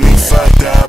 me fucked up.